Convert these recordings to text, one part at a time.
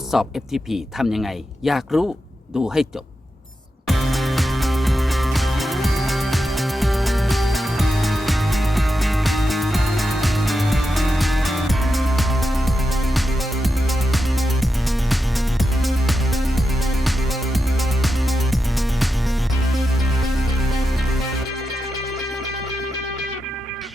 ดสอบ FTP ทำยังไง อยากรู้ดูให้จบ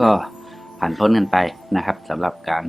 ก็ผ่านพ้นกันไปนะครับสำหรับการ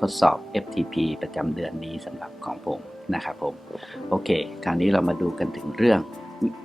ทดสอบ FTP ประจำเดือนนี้สำหรับของผมนะครับผมโอเค คราวนี้เรามาดูกันถึงเรื่อง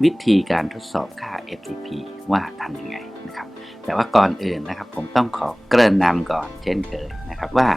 วิธีการทดสอบค่า FTP ว่าทำยังไงนะครับ แต่ว่าก่อนอื่นนะครับผมต้องขอเกริ่นนำก่อนเช่นเคยนะครับว่า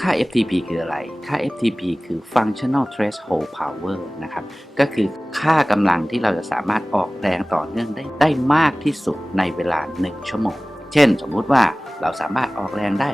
ค่า FTP คืออะไร ค่า FTP คือ functional threshold power นะครับ ก็คือค่ากำลังที่เราจะสามารถออกแรงต่อเนื่องได้ได้มากที่สุดในเวลา 1 ชั่วโมง เช่น สมมุติว่าเราสามารถออกแรงได้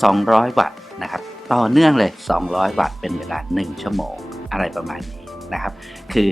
200 วัตต์นะครับ ต่อเนื่องเลย 200 วัตต์เป็นเวลา 1 ชั่วโมงอะไรประมาณนี้นะครับ คือ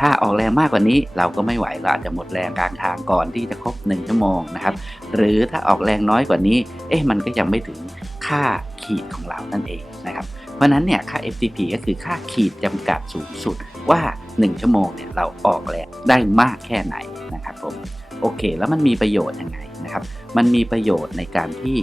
ถ้าออกแรงมากกว่านี้เราก็ไม่ไหวเราอาจจะหมดแรงกลางทางก่อนที่จะครบ 1 ชั่วโมงนะครับ หรือถ้าออกแรงน้อยกว่านี้ เอ๊ะมันก็ยังไม่ถึงค่าขีดของเรานั่นเองนะครับ เพราะนั้นเนี่ยค่า FTP ก็คือค่าขีดจำกัดสูงสุดว่า 1 ชั่วโมงเนี่ยเราออกแรงได้มากแค่ไหนนะครับผม โอเค แล้วมันมีประโยชน์ยังไงนะครับ มันมีประโยชน์ในการที่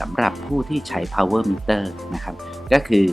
สำหรับผู้ที่ใช้ power meter นะครับ ก็คือ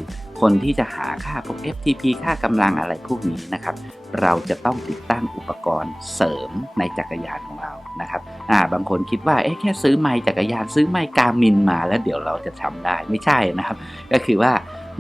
คนที่จะหาค่าพวก FTP ค่ากำลังอะไรพวกนี้นะครับ เราจะต้องติดตั้งอุปกรณ์เสริมในจักรยานของเรานะครับอ่าบางคนคิดว่าเอ๊ะแค่ซื้อไม้จักรยานซื้อไม้กามินมาแล้วเดี๋ยวเราจะทำได้ไม่ใช่นะครับ ก็คือว่า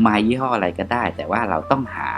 ไม้ยี่ห้ออะไรก็ได้ แต่ว่าเราต้องหา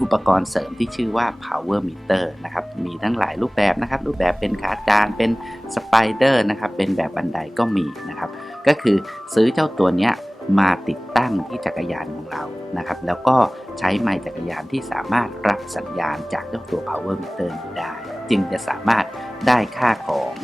อุปกรณ์เสริมที่ชื่อว่า power meter นะครับ มีทั้งหลายรูปแบบนะครับ รูปแบบเป็นขาจานเป็นสไปเดอร์นะครับ เป็นแบบบันไดก็มีนะครับ ก็คือซื้อเจ้าตัวเนี้ยมาติดตั้งที่จักรยานของเรา นะครับ แล้วก็ใช้ไมค์จักรยานที่สามารถรับสัญญาณจากเจ้าตัว power meter นี้ได้ จึงจะสามารถได้ค่าของ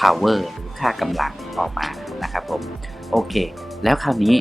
power หรือค่ากำลังออกมา นะครับผม โอเค แล้วคราวนี้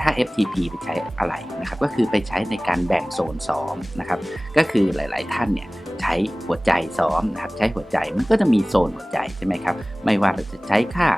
ค่า FTP ไปใช้อะไรนะครับก็คือไปใช้ในการแบ่งโซนซ้อมนะครับก็คือหลาย ๆ ท่านเนี่ยใช้หัวใจซ้อมนะครับใช้หัวใจมันก็จะมีโซนหัวใจใช่ไหมครับไม่ว่าเราจะใช้ค่า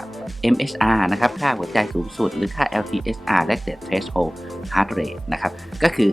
MHR นะครับค่าหัวใจสูงสุด หรือค่า LTHR Lactate Threshold Heart Rate นะครับก็คือ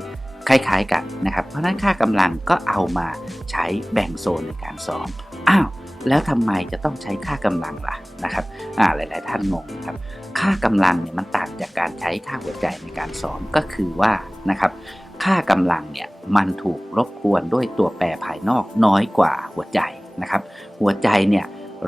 คล้ายๆกันนะครับเพราะนั้นค่ากำลังก็เอามาใช้แบ่งโซนในการซ้อมอ้าวแล้วทำไมจะต้องใช้ค่ากำลังล่ะนะครับ อ่า หลาย ๆ ท่านงงครับ ค่ากำลังเนี่ยมันต่าง จากการใช้ค่าหัวใจในการซ้อมก็คือว่านะครับค่ากำลังเนี่ยมันถูกรบกวนด้วยตัวแปรภายนอกน้อยกว่าหัวใจนะครับ หัวใจเนี่ย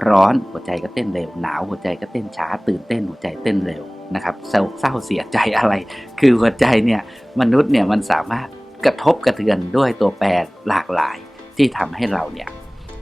ร้อนหัวใจก็เต้นเร็วหนาวหัวใจก็เต้นช้า ตื่นเต้นหัวใจเต้นเร็วนะครับเศร้าเศร้าเสียใจอะไร คือหัวใจเนี่ยมนุษย์เนี่ยมันสามารถกระทบกระเทือนด้วยตัวแปรหลากหลายที่ทำให้เราเนี่ย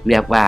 เรียกว่า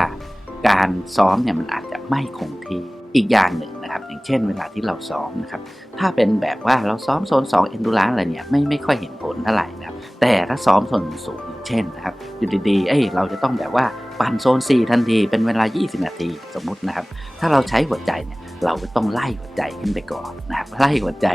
การซ้อมเนี่ยมันอาจจะไม่คงที่ อีกอย่างหนึ่งนะครับ อย่างเช่นเวลาที่เราซ้อมนะครับ ถ้าเป็นแบบว่าเราซ้อมโซน2 endurance อะไรเนี่ยไม่ไม่ค่อยเห็นผลเท่าไหร่นะครับ แต่ถ้าซ้อมโซนสูงเช่นนะครับอยู่ดีๆเอ้ยเราจะต้องแบบว่าปั่นโซน 4 ทันทีเป็นเวลา 20 นาทีสมมุตินะครับ ถ้าเราใช้หัวใจเนี่ย เราก็ต้องไล่หัวใจขึ้นไปก่อนนะครับไล่หัวใจ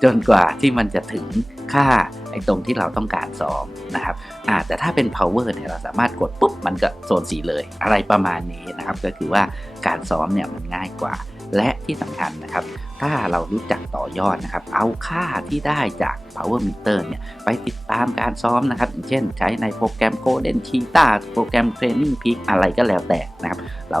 จนกว่าที่มันจะถึงค่าไอ้ตรงที่เราต้องการซ้อมนะครับอ่าแต่ถ้าเป็น power เนี่ยเราสามารถกดปุ๊บมันก็โซนสีเลยอะไรประมาณนี้นะครับ ก็คือว่าการซ้อมเนี่ยมันง่ายกว่า และที่สำคัญนะครับ ถ้าเรารู้จักต่อยอดนะครับ เอาค่าที่ได้จาก power meter เนี่ยไปติดตามการซ้อมนะครับ อย่างเช่นใช้ในโปรแกรม Golden Cheetah โปรแกรม Training Peak อะไรก็แล้วแต่นะครับ เรา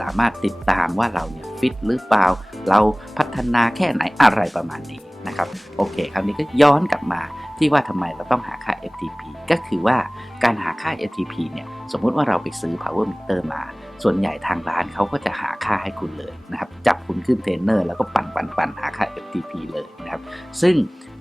สามารถติดตามว่าเราเนี่ยฟิตหรือเปล่า เราพัฒนาแค่ไหนอะไรประมาณนี้นะครับโอเคคราวนี้ก็ย้อนกลับมาที่ว่าทำไมเราต้องหาค่า FTP ก็คือว่าการหาค่า FTP เนี่ยสมมุติว่าเราไปซื้อ power meter มา ส่วนใหญ่ทางร้านเขาก็จะหาค่าให้คุณเลยนะครับจับคุณขึ้นเทรนเนอร์แล้วก็ปั่นปั่นปั่นหาค่า FTP เลยนะครับซึ่ง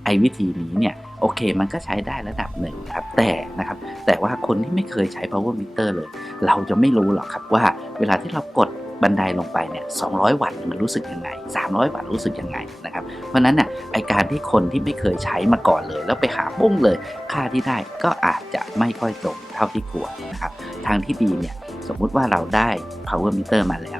ไอ้วิธีนี้เนี่ยโอเคมันก็ใช้ได้ระดับหนึ่งครับแต่นะครับแต่ว่าคนที่ไม่เคยใช้ power meter เลย เราจะไม่รู้หรอกครับว่าเวลาที่เรากด บันไดลงไปเนี่ย200 วัตต์มันรู้สึกยังไง 300 วัตต์รู้สึกยังไงนะครับ เพราะฉะนั้นเนี่ยไอการที่คนที่ไม่เคยใช้มาก่อนเลย แล้วไปหาปุ้งเลย ค่าที่ได้ก็อาจจะไม่ค่อยตรงเท่าที่ควรนะครับ ทางที่ดีเนี่ยสมมุติว่าเราได้ power meter มาแล้ว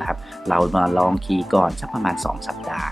นะครับ เรามาลองคีย์ก่อนสักประมาณ 2 สัปดาห์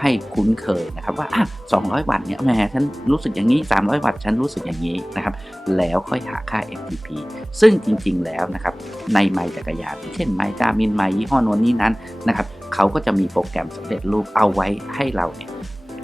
ให้คุ้นเคยนะครับว่าอะ200 วัตต์เนี่ยแหมฉันรู้สึกอย่างนี้ 300 วัตต์ฉันรู้สึกอย่างนี้นะครับแล้วค่อยหาค่า MTP ซึ่งจริงๆแล้วนะครับในไมค์จักรยานเช่นไมค์กามินไมค์ยี่ห้อโนนนี้นั้นนะครับเขาก็จะมีโปรแกรมสำเร็จรูปเอาไว้ให้เราเนี่ย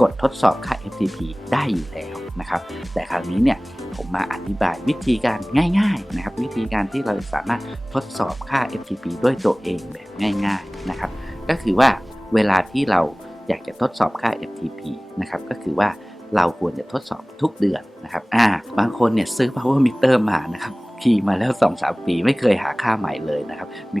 กดทดสอบค่า FTP ได้อยู่แล้วนะครับ แต่คราวนี้เนี่ยผมมาอธิบายวิธีการง่ายๆนะครับวิธีการที่เราสามารถทดสอบค่า FTP ด้วยตัวเองแบบง่าย ๆนะครับ ก็คือว่าเวลาที่เรา อยากจะทดสอบค่า FTP นะครับก็คือว่าเราควรจะทดสอบทุกเดือนนะครับอ่าบางคนเนี่ยซื้อ power meter มานะครับขี่มาแล้ว2อสปีไม่เคยหาค่าใหม่เลยนะครับ มี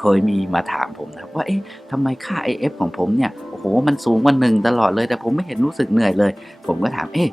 เคยมีมาถามผมนะครับว่าเอ๊ะทำไมค่า IF ของผมเนี่ยโอ้โหมันสูงกว่าหนึ่งตลอดเลย แต่ผมไม่เห็นรู้สึกเหนื่อยเลย ผมก็ถามเอ๊ะ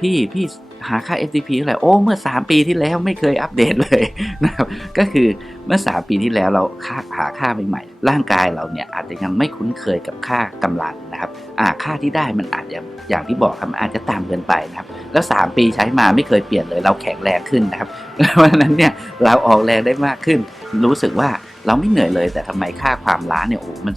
พี่พี่หาค่า FTP เท่าไหร่โอ้เมื่อ 3 ปีที่แล้วไม่เคยอัปเดตเลยนะครับก็คือเมื่อ 3 ปีที่แล้วเราค่าหาค่าใหม่ๆร่างกายเราเนี่ยอาจจะยังไม่คุ้นเคยกับค่ากำลังนะครับอ่าค่าที่ได้มันอาจจะอย่างที่บอกครับมันอาจจะต่ำเกินไปนะครับแล้ว 3 ปีใช้มาไม่เคยเปลี่ยนเลยเราแข็งแรงขึ้นนะครับเพราะฉะนั้นเนี่ยเราออกแรงได้มากขึ้น รู้สึกว่าเราไม่เหนื่อยเลย แต่ทำไมค่าความล้าเนี่ยโอ้มัน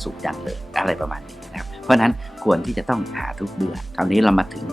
สูงจังเลยอะไรประมาณนี้นะครับ เพราะนั้นควรที่จะต้องหาทุกเดือนคราวนี้เรามาถึง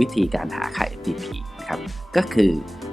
วิธีการหาค่ FTP นะครับก็คือ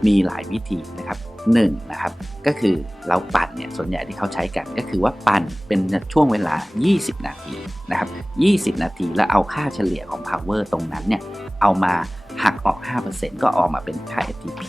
มีหลายวิธีนะครับหนึ่งนะครับก็คือเราปั่นเนี่ยส่วนใหญ่ที่เขาใช้กัน ก็คือว่าปั่นเป็นช่วงเวลา 20 นาทีนะครับ20 นาทีแล้วเอาค่าเฉลี่ยของ power ตรงนั้นเนี่ยเอามาหักออก 5%ก็ออกมาเป็นค่า FTP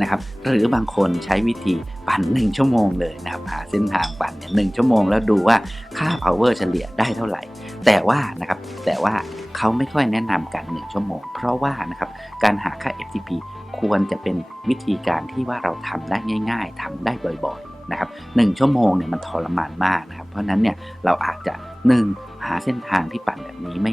นะครับหรือบางคนใช้วิธีปั่น 1 ชั่วโมงเลยนะครับหาเส้นทางปั่นเนี่ยหชั่วโมงแล้วดูว่าค่า power เฉลี่ยได้เท่าไหร่ แต่ว่านะครับ แต่ว่าเขาไม่ค่อยแนะนำกัน 1 ชั่วโมง เพราะว่านะครับการหาค่า FTP ควรจะเป็นวิธีการที่ว่าเราทำได้ง่าย ๆทำได้บ่อยๆนะครับหชั่วโมงเนี่ยมันทรมานมากนะครับ เพราะนั้นเนี่ยเราอาจจะ 1. หาเส้นทางที่ปั่นแบบนี้ไม่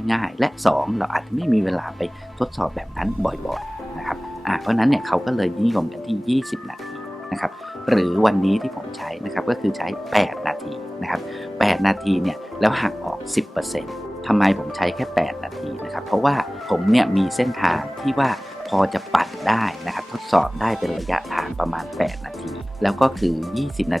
ง่าย และ 2. เราอาจจะไม่มีเวลาไปทดสอบแบบนั้นบ่อยๆนะครับเพราะนั้นเนี่ยเขาก็เลยนิยมกันที่ 20 นาทีนะครับหรือวันนี้ที่ผมใช้นะครับก็คือใช้ 8 นาทีนะครับ8นาทีเนี่ยแล้วหักออก 10% ทำไมผมใช้แค่ 8 นาทีนะครับ เพราะว่าผมเนี่ยมีเส้นทางที่ว่าพอจะปัด ได้นะครับทดสอบได้เป็นระยะทางประมาณ 8 นาที แล้วก็คือ 20 นา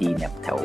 ทีเนี่ยแถว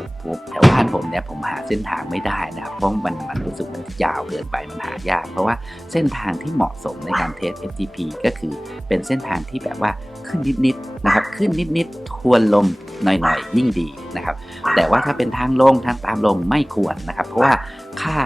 แถวบ้านผมเนี่ยผมหาเส้นทางไม่ได้นะครับเพราะมันมันรู้สึกมันยาวเกินไปมันหายาก เพราะว่าเส้นทางที่เหมาะสมในการเทส FTP ก็คือเป็นเส้นทางที่แบบว่าขึ้นนิดๆนะครับขึ้นนิดๆทวนลมหน่อยๆ ยิ่งดีนะครับ แต่ว่าถ้าเป็นทางลงทางตามลงไม่ควรนะครับ เพราะว่าค่า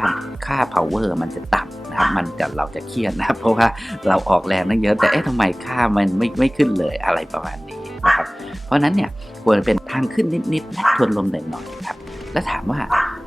ค่า power มันจะต่ำ นะครับมันจะเราจะเครียดนะครับเพราะว่าเราออกแรงนั่งเยอะแต่เอ๊ะทำไมค่ามันไม่ไม่ขึ้นเลยอะไรประมาณนี้นะครับเพราะนั้นเนี่ยควรเป็นทางขึ้นนิดๆและทวนลมหน่อยๆครับแล้วถามว่า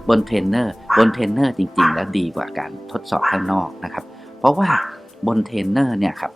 บนเทรนเนอร์บนเทรนเนอร์จริง ๆ แล้วดีกว่าการทดสอบข้างนอกนะครับ เพราะว่าบนเทรนเนอร์เนี่ยครับ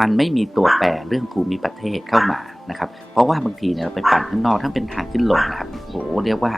มันไม่มีตัวแปรเรื่องภูมิประเทศเข้ามานะครับ เพราะว่าบางทีเนี่ยเราไปปั่นข้างนอกทั้งเป็นทางขึ้นลงนะครับโหเรียกว่า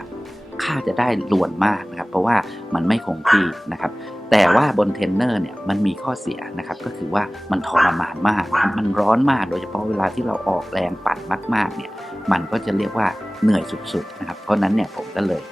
ค่าจะได้ลวนมากนะครับ เพราะว่ามันไม่คงที่นะครับ แต่ว่าบนเทนเนอร์เนี่ยมันมีข้อเสียนะครับก็คือว่ามันทรมานมากนะมันร้อนมาก โดยเฉพาะเวลาที่เราออกแรงปั่นมากๆเนี่ยมันก็จะเรียกว่าเหนื่อยสุดๆนะครับเพราะนั้นเนี่ยผมก็เลย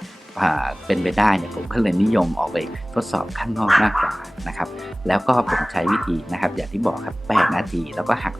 เป็นไปได้เนี่ยผมก็เลยนิยมออกไปทดสอบข้างนอกมากกว่านะครับ แล้วก็ผมใช้วิธีนะครับ อย่างที่บอกครับ 8 นาทีแล้วก็หัก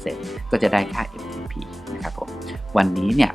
10%ก็จะได้ค่า MTP นะครับผมวันนี้เนี่ย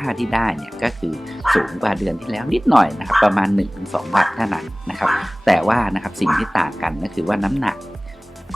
ค่าที่ได้เนี่ยก็คือสูงกว่าเดือนที่แล้วนิดหน่อยนะครับประมาณ 1-2 วัตต์เท่านั้นนะครับแต่ว่านะครับสิ่งที่ต่างกันก็คือว่าน้ำหนัก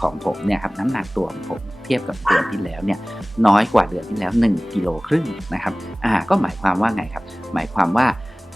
ของผมเนี่ยครับน้ำหนักตัวของผมเทียบกับเดือนที่แล้วเนี่ยน้อยกว่าเดือนที่แล้ว 1กิโลครึ่งนะครับอ่าก็หมายความว่าไงครับ หมายความว่า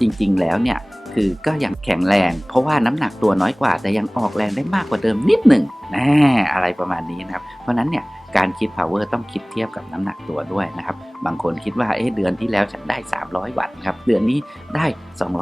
จริง ๆ แล้วเนี่ยคือก็ยังแข็งแรง เพราะว่าน้ำหนักตัวน้อยกว่า แต่ยังออกแรงได้มากกว่าเดิมนิดหนึ่งนะอะไรประมาณนี้นะครับ เพราะนั้นเนี่ย การคิด power ต้องคิดเทียบกับน้ำหนักตัวด้วยนะครับ บางคนคิดว่าเอ๊ะเดือนที่แล้วฉันได้ 300 วัตต์ครับ เดือนนี้ได้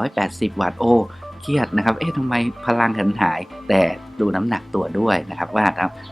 280 วัตต์โอ้เครียดนะครับ เอ๊ะทำไมพลังหันหาย แต่ดูน้ำหนักตัวด้วยนะครับ ว่า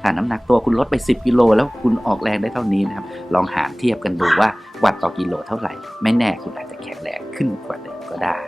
ถ้าน้ำหนักตัวคุณลดไป 10 กิโล แล้วคุณออกแรงได้เท่านี้นะครับ ลองหารเทียบกันดูว่าวัตต์ต่อกิโลเท่าไหร่ ไม่แน่คุณอาจจะแข็งแรงขึ้นกว่าเดิมก็ได้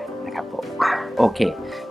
โอเค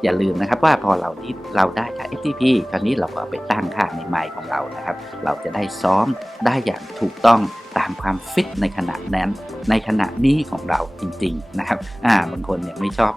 อย่าลืมนะครับว่าพอเราที่เราได้ค่า FTP คราวนี้เราก็ไปตั้งค่าในไมค์ของเรานะครับ เราจะได้ซ้อมได้อย่างถูกต้องตามความฟิตในขณะนั้น ในขณะนี้ของเราจริงๆนะครับอ่าบางคนเนี่ยไม่ชอบ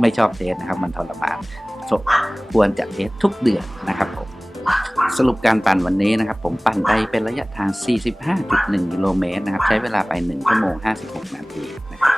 ไม่ชอบเทสนะครับ มันทรมานควรจะเทสทุกเดือนนะครับผมสรุปการปั่นวันนี้นะครับ ผมปั่นไปเป็นระยะทาง 45.1 กิโลเมตรนะครับ ใช้เวลาไป 1 ชั่วโมง 56 นาทีนะครับ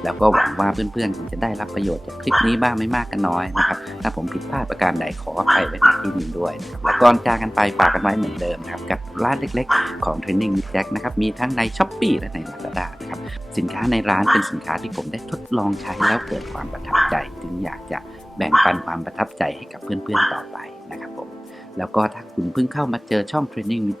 แล้วก็หวังว่าเพื่อนๆคงจะได้รับประโยชน์จากคลิปนี้บ้างไม่มากก็น้อยนะครับ ถ้าผมผิดพลาดประการใดขออภัยไว้ณที่นี้ด้วยนะครับและก่อนจากกันไปฝากกันไว้เหมือนเดิมนะครับกับร้านเล็กๆ ของ Training with Jack นะครับมีทั้งใน s h อ p e e และใน Lazada นะครับสินค้าในร้านเป็นสินค้าที่ผมได้ทดลองใช้แล้วเกิดความประทับใจ จึงอยากจะแบ่งปันความประทับใจให้กับเพื่อนๆต่อไปนะครับผม แล้วก็ถ้าคุณเพิ่งเข้ามาเจอช่อง Training with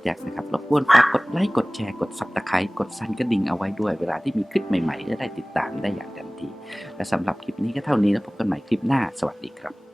Jack นะครับรบกวนฝากกดไลค์กดแชร์กด Subscribe กดสั่นกระดิ่งเอาไว้ด้วย เวลาที่มีคลิปใหม่ๆจะได้ติดตามได้อย่างทันที และสำหรับคลิปนี้ก็เท่านี้แล้วพบกันใหม่คลิปหน้า สวัสดีครับ